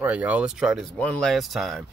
All right, y'all, let's try this one last time.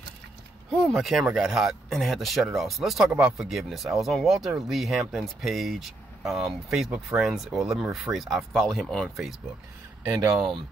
Oh, my camera got hot and I had to shut it off. So let's talk about forgiveness. I was on Walter Lee Hampton's page, um, Facebook friends, or let me rephrase, I follow him on Facebook. And um,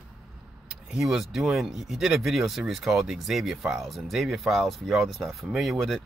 he was doing, he did a video series called the Xavier Files. And Xavier Files, for y'all that's not familiar with it,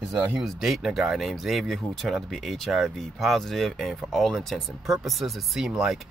is uh, he was dating a guy named Xavier who turned out to be HIV positive, and for all intents and purposes, it seemed like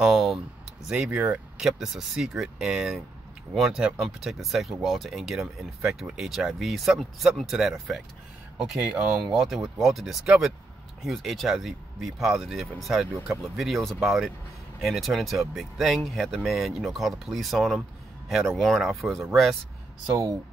um, Xavier kept this a secret and wanted to have unprotected sex with Walter and get him infected with HIV, something something to that effect. Okay, um, Walter Walter discovered he was HIV positive and decided to do a couple of videos about it, and it turned into a big thing. Had the man, you know, call the police on him, had a warrant out for his arrest. So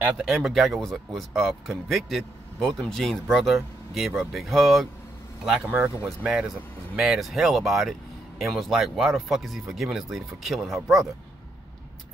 after Amber Guyger was was uh, convicted, Botham Jean's brother gave her a big hug. Black America was mad as was mad as hell about it, and was like, "Why the fuck is he forgiving this lady for killing her brother?"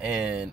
And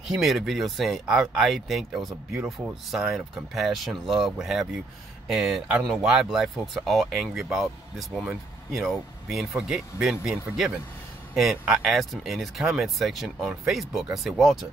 he made a video saying, I, I think that was a beautiful sign of compassion, love, what have you. And I don't know why black folks are all angry about this woman, you know, being forget being being forgiven. And I asked him in his comment section on Facebook, I said, Walter,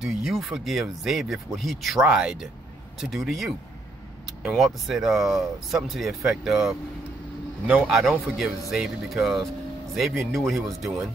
do you forgive Xavier for what he tried to do to you? And Walter said uh, something to the effect of, No, I don't forgive Xavier because Xavier knew what he was doing.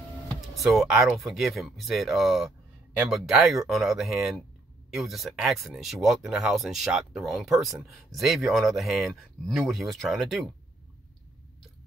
So I don't forgive him. He said, uh, Amber Guyger, on the other hand, it was just an accident. She walked in the house and shot the wrong person. Xavier, on the other hand, knew what he was trying to do.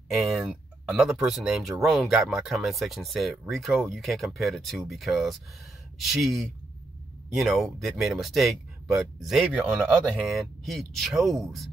And another person named Jerome got my comment section said, Ricco, you can't compare the two because she, you know, did made a mistake. But Xavier, on the other hand, he chose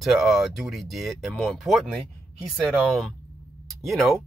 to uh, do what he did. And more importantly, he said, um, you know,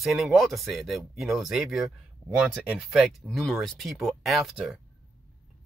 same thing Walter said that you know Xavier wanted to infect numerous people after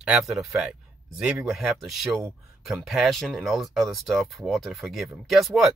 after the fact. Xavier would have to show compassion and all this other stuff for Walter to forgive him. Guess what?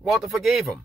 Walter forgave him.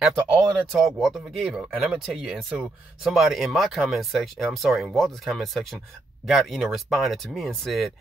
After all of that talk, Walter forgave him. And I'm gonna tell you, and so somebody in my comment section, I'm sorry, in Walter's comment section, got, you know, responded to me and said,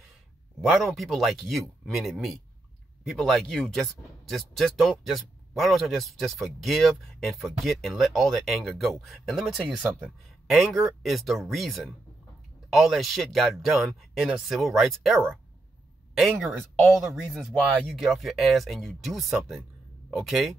Why don't people like you, meaning me? People like you just just just don't just why don't I just just forgive and forget and let all that anger go? And let me tell you something. Anger is the reason all that shit got done in the civil rights era. Anger is all the reasons why you get off your ass and you do something. Okay?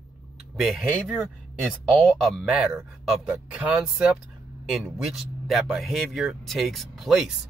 Behavior is all a matter of the concept in which that behavior takes place.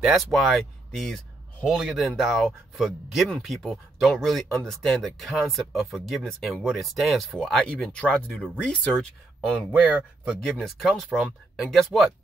That's why these holier than thou, forgiving people don't really understand the concept of forgiveness and what it stands for. I even tried to do the research on where forgiveness comes from, and guess what?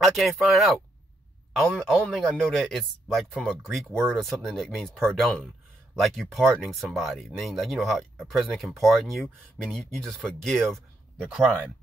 I can't find out. I only, only thing I know that it's like from a Greek word or something that means pardon, like you pardoning somebody. I mean, like you know how a president can pardon you. I mean, you, you just forgive the crime.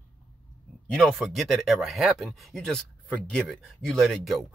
You don't forget that it ever happened. You just forgive it. You let it go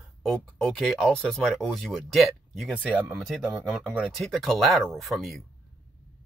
okay, also somebody owes you a debt, you can say, I'm, I'm gonna take the, I'm, I'm, gonna take the collateral from you.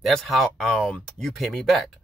That's how um you pay me back.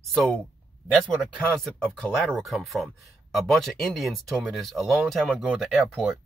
So that's where the concept of collateral come from. A bunch of Indians told me this a long time ago at the airport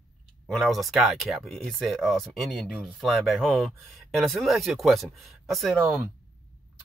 when I was a sky cap. He said uh, some Indian dudes flying back home, and I said, "Let me ask you a question." I said, "Um,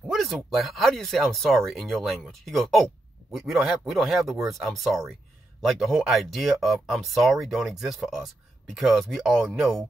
what is the like? How do you say I'm sorry in your language?" He goes, "Oh, we, we don't have we don't have the words I'm sorry." Like the whole idea of I'm sorry don't exist for us because we all know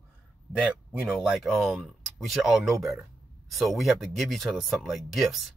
that, you know, like um we should all know better. So we have to give each other something like gifts,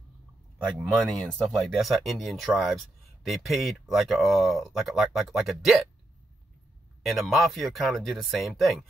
like money and stuff like that. That's how Indian tribes they paid like a uh, like a, like like like a debt. And the mafia kind of did the same thing.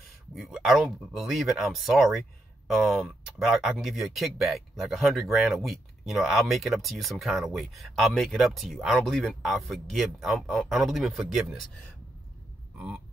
I don't believe in I'm sorry, um, but I, I can give you a kickback, like a hundred grand a week. You know, I'll make it up to you some kind of way. I'll make it up to you. I don't believe in I forgive. I don't, I don't believe in forgiveness.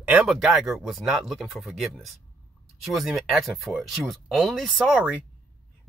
Amber Guyger was not looking for forgiveness. She wasn't even asking for it. She was only sorry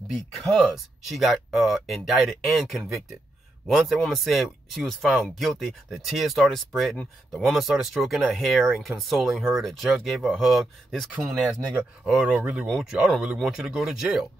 because she got uh, indicted and convicted. Once that woman said she was found guilty, the tears started spreading. The woman started stroking her hair and consoling her. The judge gave her a hug. This coon ass nigga, oh, I don't really want you. I don't really want you to go to jail.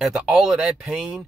After all of that pain,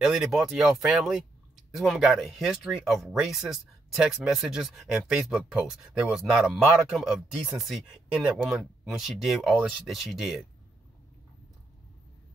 Elliot brought to y'all family, this woman got a history of racist text messages and Facebook posts. There was not a modicum of decency in that woman when she did all the shit that she did.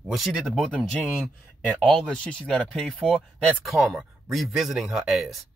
When she did the Botham Jean and all the shit she's got to pay for, that's karma, revisiting her ass.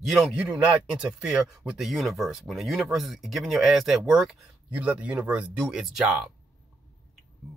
You don't you do not interfere with the universe. When the universe is giving your ass that work, you let the universe do its job.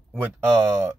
What uh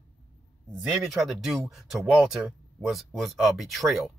Xavier tried to do to Walter was was a betrayal.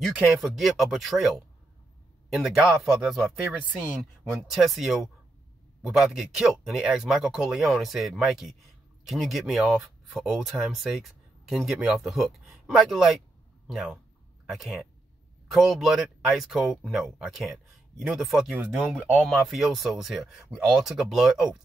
You can't forgive a betrayal. In The Godfather, that's my favorite scene when Tessio was about to get killed. And he asked Michael Corleone and said, Mikey, can you get me off for old time's sakes? Can get me off the hook? Michael like, no, I can't. Cold blooded, ice cold. No, I can't. You knew what the fuck you was doing? We all mafiosos here. We all took a blood oath.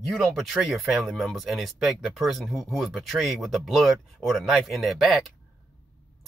You don't betray your family members and expect the person who, who was betrayed with the blood or the knife in their back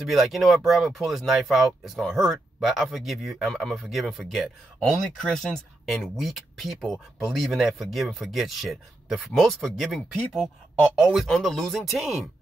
to be like, you know what, bro, I'm gonna pull this knife out. It's gonna hurt, but I forgive you. I'm, I'm gonna forgive and forget. Only Christians and weak people believe in that forgive and forget shit. The most forgiving people are always on the losing team.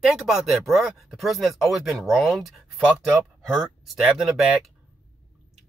Think about that, bro. The person that's always been wronged, fucked up, hurt, stabbed in the back,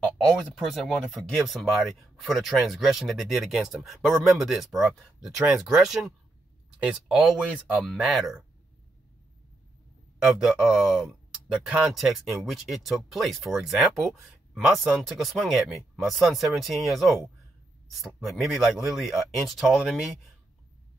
are always the person that wanted to forgive somebody for the transgression that they did against them. But remember this, bro. The transgression is always a matter of the uh, the context in which it took place. For example, my son took a swing at me. My son's 17 years old, like maybe like literally an inch taller than me.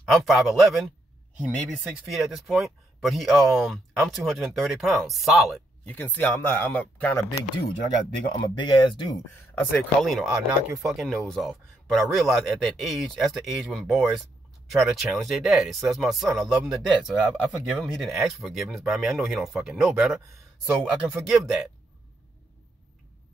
I'm 5'11. He may be six feet at this point. But he um I'm 230 pounds, solid. You can see I'm not I'm a kind of big dude. You know, I got big I'm a big ass dude. I said, Carlino, I'll knock your fucking nose off. But I realized at that age, that's the age when boys try to challenge their daddy. So that's my son. I love him to death. So I, I forgive him. He didn't ask for forgiveness, but I mean I know he don't fucking know better. So I can forgive that.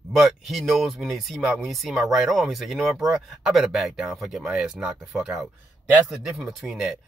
But he knows when he see my when he see my right arm, he said, you know what, bro? I better back down if I get my ass knocked the fuck out. That's the difference between that.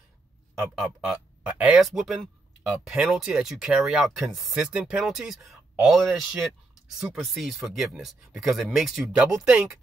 A, a, a, a ass whooping a penalty that you carry out, consistent penalties, all of that shit supersedes forgiveness because it makes you double think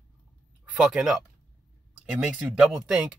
fucking up. It makes you double think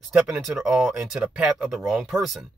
stepping into the uh, into the path of the wrong person.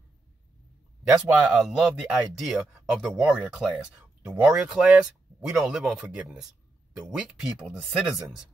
That's why I love the idea of the warrior class. The warrior class, we don't live on forgiveness. The weak people, the citizens,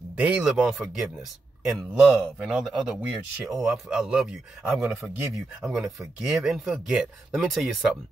they live on forgiveness and love and all the other weird shit. Oh, I, I love you. I'm going to forgive you. I'm going to forgive and forget. Let me tell you something.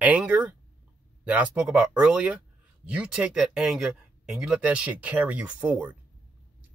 Anger that I spoke about earlier, you take that anger and you let that shit carry you forward.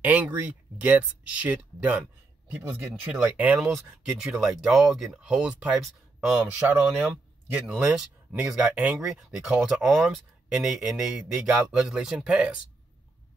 Angry gets shit done. People's getting treated like animals, getting treated like dogs, getting hose pipes um shot on them, getting lynched. Niggas got angry, they called to arms, and they and they they got legislation passed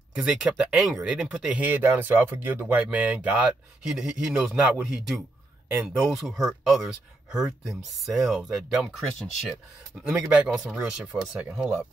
because they kept the anger. They didn't put their head down and say, "I forgive the white man." God, he he knows not what he do. And those who hurt others hurt themselves. That dumb Christian shit. Let me get back on some real shit for a second. Hold up.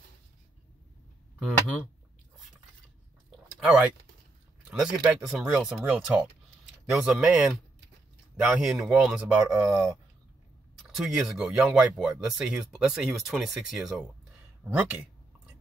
Mm-hmm. All right. Let's get back to some real some real talk. There was a man down here in New Orleans about uh two years ago, young white boy. Let's say he was let's say he was 26 years old. Rookie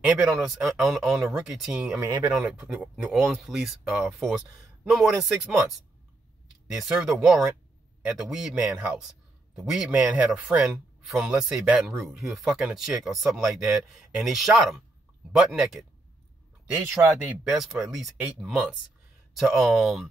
ain't been on the on on the rookie team. I mean, ain't been on the New Orleans police uh, force no more than six months. They served a warrant at the Weed Man house. The Weed Man had a friend from let's say Baton Rouge. He was fucking a chick or something like that, and they shot him butt naked. They tried their best for at least eight months to um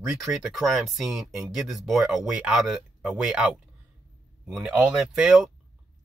recreate the crime scene and give this boy a way out of a way out. When all that failed,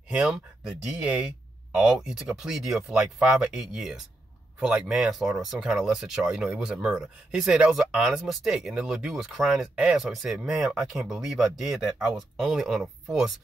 him, the DA, all he took a plea deal for like five or eight years for like manslaughter or some kind of lesser charge. You know, it wasn't murder. He said that was an honest mistake. And the little dude was crying his ass off. He said, "Man, I can't believe I did that. I was only on a force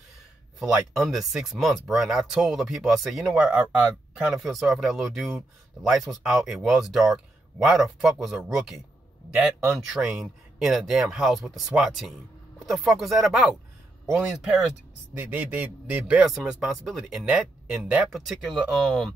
for like under six months, bro. And I told the people, I said, you know what? I, I kind of feel sorry for that little dude. The lights was out. It was dark. Why the fuck was a rookie that untrained in a damn house with the SWAT team? What the fuck was that about? Orleans Parish, they, they they they bear some responsibility in that in that particular um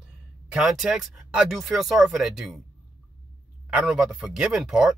context. I do feel sorry for that dude. I don't know about the forgiving part,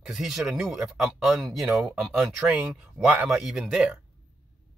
because he should have knew if I'm un you know I'm untrained. Why am I even there?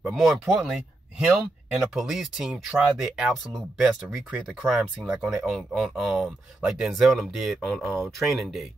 But more importantly, him and the police team tried their absolute best to recreate the crime scene like on that on on um like Denzel them did on um training day.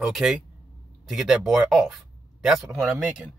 Okay, to get that boy off. That's what the point I'm making.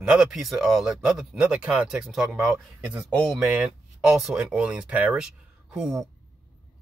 Another piece of uh, another another context I'm talking about is this old man, also in Orleans Parish, who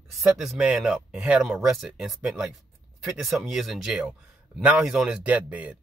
set this man up and had him arrested and spent like 50 something years in jail. Now he's on his deathbed,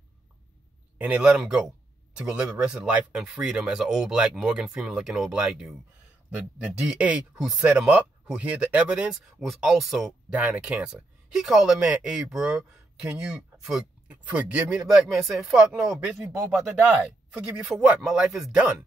and they let him go to go live the rest of life in freedom as an old black Morgan Freeman looking old black dude. the, the DA who set him up, who hid the evidence, was also dying of cancer. He called that man, hey, bro, can you for, forgive me? The black man said, fuck no, bitch, we both about to die. Forgive you for what? My life is done.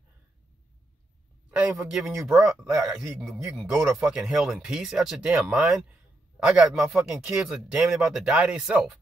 I ain't forgiving you, bro. Like you can, go to fucking hell in peace. Out your damn mind. I got my fucking kids are damn near about to die themselves.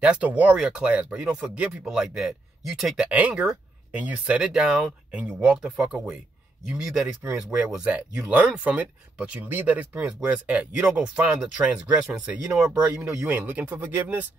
That's the warrior class, but you don't forgive people like that. You take the anger and you set it down and you walk the fuck away. You leave that experience where it was at. You learn from it, but you leave that experience where it's at. You don't go find the transgressor and say, you know what, bro, even though you ain't looking for forgiveness,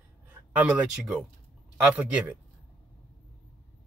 I'm gonna let you go. I forgive it.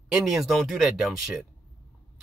Indians don't do that dumb shit.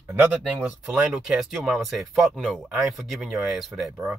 Another thing was Philando Castile mama said, fuck no, I ain't forgiving your ass for that, bro.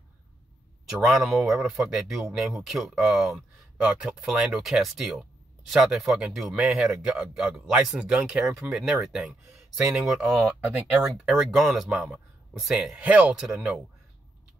Geronimo, whatever the fuck that dude name who killed um uh Philando Castile. Shot that fucking dude. Man had a, a, a licensed gun carrying permit and everything. Same thing with uh I think Eric Eric Garner's mama was saying hell to the no.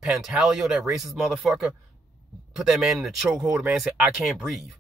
Pantaleo, that racist motherfucker, put that man in the chokehold. The man said, I can't breathe.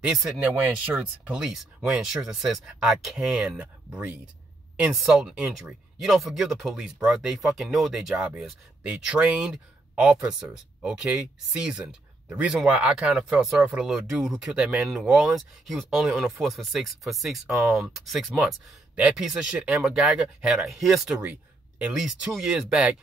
They sitting there wearing shirts, police wearing shirts that says, I can breathe. Insult and injury. You don't forgive the police, bro. They fucking know what their job is. They trained officers, okay? Seasoned. The reason why I kind of felt sorry for the little dude who killed that man in New Orleans, he was only on the force for six for six um six months. That piece of shit, Amber Guyger, had a history at least two years back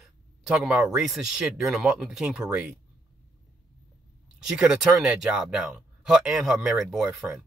talking about racist shit during the Martin Luther King parade. She could have turned that job down. Her and her married boyfriend.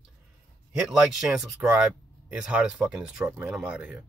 Hit like, share, and subscribe. It's hot as fuck in this truck, man. I'm out of here.